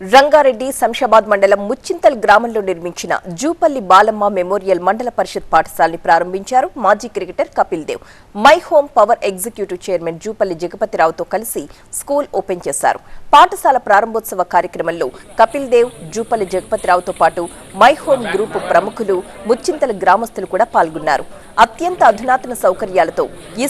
రంగారెడ్డి శంషాబాద్ మండలం ముచ్చింతల్ గ్రామంలో నిర్మించిన జూపల్లి బాలమ్మ మెమోరియల్ మండల పరిషత్ పాఠశాలని ప్రారంభించారు మాజీ cricketer Kapil Dev. My home power executive chairman Jupalli జగపతిరావుతో కలిసి స్కూల్ ఓపెన్ చేశారు. పాఠశాల ప్రారంభోత్సవ కార్యక్రమంలో కపిల్ దేవ్ జూపల్లి జగపతిరావుతో పాటు మై హోమ్ గ్రూప్ ప్రముఖులు ముచ్చింతల గ్రామస్తులు కూడా పాల్గొన్నారు. అత్యంత అధునాతన సౌకర్యాలతో ఈ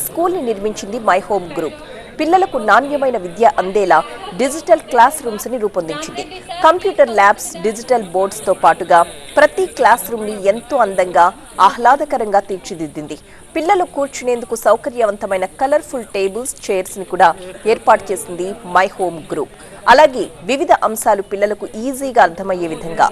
స్కూల్ని నిర్మించింది మై హోమ్ గ్రూప్. పిల్లలకు నాణ్యమైన విద్య అందేలా డిజిటల్ క్లాస్ రూమ్స్ని రూపొందించింది. కంప్యూటర్ ల్యాబ్స్ డిజిటల్ బోర్డ్స్తో పాటుగా ప్రతి క్లాస్ రూమ్ని ఎంతో అందంగా ఆహ్లాదకరంగా తీర్చిదిద్దింది. పిల్లలు కూర్చునేందుకు సౌకర్యవంతమైన కలర్ఫుల్ టేబుల్స్ చైర్స్ని కూడా ఏర్పాటు చేసింది మై హోమ్ గ్రూప్. అలాగే వివిధ అంశాలు పిల్లలకు ఈజీగా అర్థమయ్యే విధంగా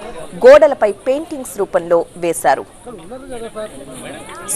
గోడలపై పెయింటింగ్స్ రూపంలో వేశారు.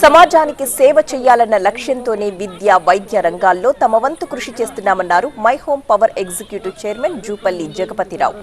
సమాజానికి సేవ చేయాలన్న లక్ష్యంతోనే విద్య వైద్య రంగాల్లో తమ వంతు కృషి చేస్తున్నామన్నారు my home power executive chairman Jupalli Jagapathi Rao.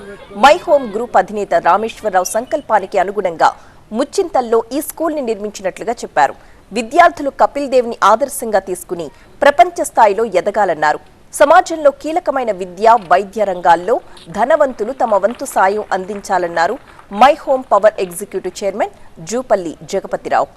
My home group అధినేత రామేశ్వరరావు సంకల్పానికి అనుగుణంగా ముచ్చింతల్లో ఈ స్కూల్ని నిర్మించినట్లుగా చెప్పారు. విద్యార్థులు కపిల్ దేవ్ని ఆదర్శంగా తీసుకుని ప్రపంచ స్థాయిలో ఎదగాలన్నారు. సమాజంలో కీలకమైన విద్య వైద్య రంగాల్లో ధనవంతులు తమ వంతు సాయం అందించాలన్నారు my home power executive chairman Jupalli Jagapathi Rao.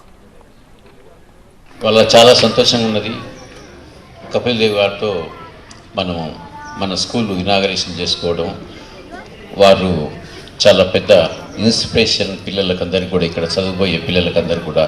వాళ్ళ చాలా సంతోషంగా ఉన్నది. కపిల్ దేవ్ గారితో మనం మన స్కూల్ ఇనాగరేషన్ చేసుకోవడం. వారు చాలా పెద్ద ఇన్స్పిరేషన్ పిల్లలకందరికీ కూడా ఇక్కడ చదువుబోయే పిల్లలకందరికీ కూడా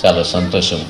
చాలా సంతోషం.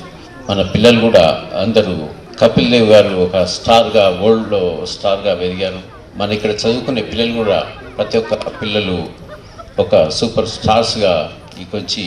మన పిల్లలు కూడా అందరూ కపిల్ దేవ్ గారు ఒక స్టార్గా వరల్డ్లో స్టార్గా ఎదిగారు మన ఇక్కడ చదువుకునే పిల్లలు కూడా ప్రతి ఒక్క పిల్లలు ఒక సూపర్ స్టార్స్గా ఇకొచ్చి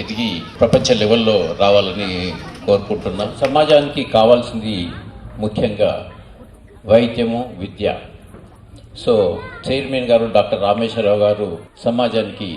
ఎదిగి ప్రపంచ లెవెల్లో రావాలని కోరుకుంటున్నాం. సమాజానికి కావాల్సింది ముఖ్యంగా వైద్యము విద్య. సో చైర్మన్ గారు డాక్టర్ రామేశ్వరరావు గారు సమాజానికి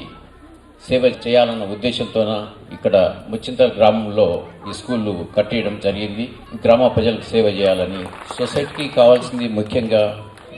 సేవ చేయాలన్న ఉద్దేశంతోన ఇక్కడ ముచ్చింతల గ్రామంలో ఈ స్కూళ్ళు కట్టేయడం జరిగింది. గ్రామ ప్రజలకు సేవ చేయాలని సొసైటీకి కావాల్సింది ముఖ్యంగా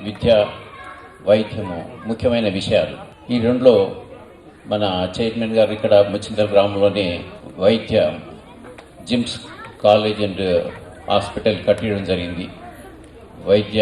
విద్య వైద్యము ముఖ్యమైన విషయాలు. ఈ రెండులో మన చైర్మన్ గారు ఇక్కడ ముచ్చింతల గ్రామంలోనే వైద్య జిమ్స్ కాలేజ్ అండ్ హాస్పిటల్ కట్టడం జరిగింది. వైద్య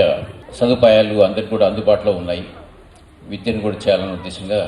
సదుపాయాలు అందరికి కూడా అందుబాటులో ఉన్నాయి. విద్యను కూడా చేయాలనే ఉద్దేశంగా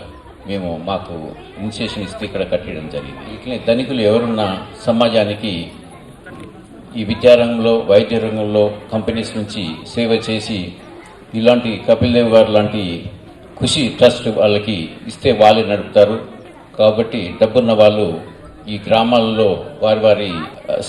మేము మాకు ఇనిషియేషన్ ఇస్తే ఇక్కడ కట్టడం జరిగింది. ఇట్లనే ధనికులు ఎవరున్నా సమాజానికి ఈ విద్యారంగంలో వైద్య రంగంలో కంపెనీస్ నుంచి సేవ చేసి ఇలాంటి కపిల్ దేవ్ గారు లాంటి ఖుషి ట్రస్ట్ వాళ్ళకి ఇస్తే వాళ్ళే నడుపుతారు. కాబట్టి డబ్బున్న వాళ్ళు ఈ గ్రామాల్లో వారి వారి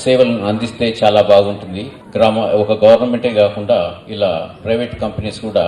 సేవలను అందిస్తే చాలా బాగుంటుంది. గ్రామ ఒక గవర్నమెంటే కాకుండా ఇలా ప్రైవేట్ కంపెనీస్ కూడా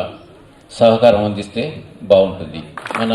సహకారం అందిస్తే బాగుంటుంది. మన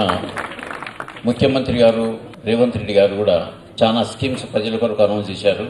ముఖ్యమంత్రి గారు రేవంత్ రెడ్డి గారు కూడా చాలా స్కీమ్స్ ప్రజల కొరకు అనౌన్స్ చేశారు.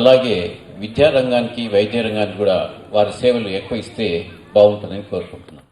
అలాగే విద్యారంగానికి వైద్య రంగానికి కూడా వారి సేవలు ఎక్కువ ఇస్తే బాగుంటుందని కోరుకుంటున్నాను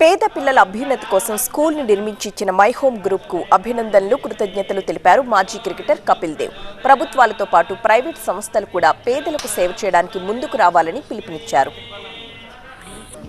పేద పిల్లల అభ్యున్నతి కోసం స్కూల్ ని నిర్మించి ఇచ్చిన మై హోమ్ గ్రూప్ కు అభినందనలు కృతజ్ఞతలు తెలిపారు మాజీ క్రికెటర్ కపిల్ దేవ్ ప్రభుత్వాలతో పాటు ప్రైవేట్ సంస్థలు కూడా పేదలకు సేవ చేయడానికి ముందుకు రావాలని పిలుపునిచ్చారు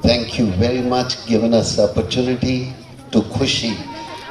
Thank you very much given us the opportunity to Khushi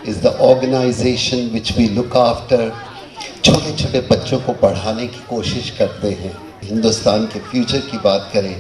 is the organization which we look after छोटे छोटे बच्चों को पढ़ाने की कोशिश करते हैं हिंदुस्तान के फ्यूचर की बात करें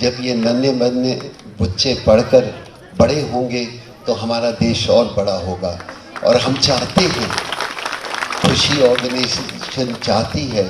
जब ये नन्हे बन्ने बच्चे पढ़कर बड़े होंगे तो हमारा देश और बड़ा होगा। और हम चाहते हैं खुशी ऑर्गेनाइजेशन चाहती है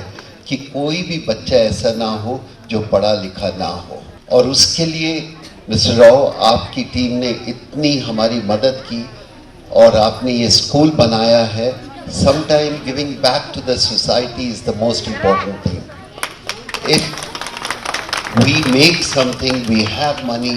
कि कोई भी बच्चा ऐसा ना हो जो पढ़ा लिखा ना हो। और उसके लिए मिस्टर राव आपकी टीम ने इतनी हमारी मदद की और आपने ये स्कूल बनाया है। Some time giving back to the society is the most important thing if we make something, we have money,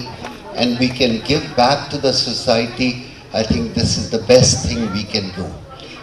and we can give back to the society I think this is the best thing we can do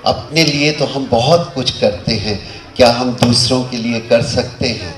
अपने लिए तो हम बहुत कुछ करते हैं, क्या हम दूसरों के लिए कर सकते हैं?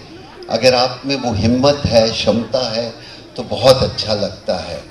अगर आप में वो हिम्मत है, क्षमता है तो बहुत अच्छा लगता है।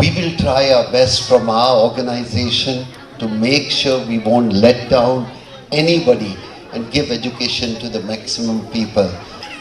We will try our best from our organization to make sure we won't let down anybody and give education to the maximum people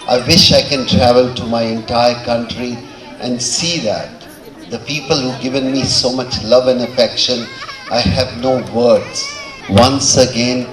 I wish I can travel to my entire country and see that. The people who've given me so much love and affection, I have no words. Once again,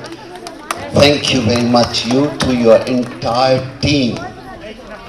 thank you very much, you to your entire team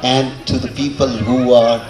and to the people who are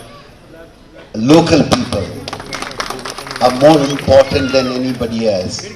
local people are more important than anybody else.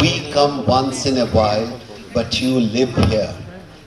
We come once in a while, but you live here.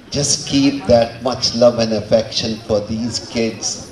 Just keep that much love and affection for these kids.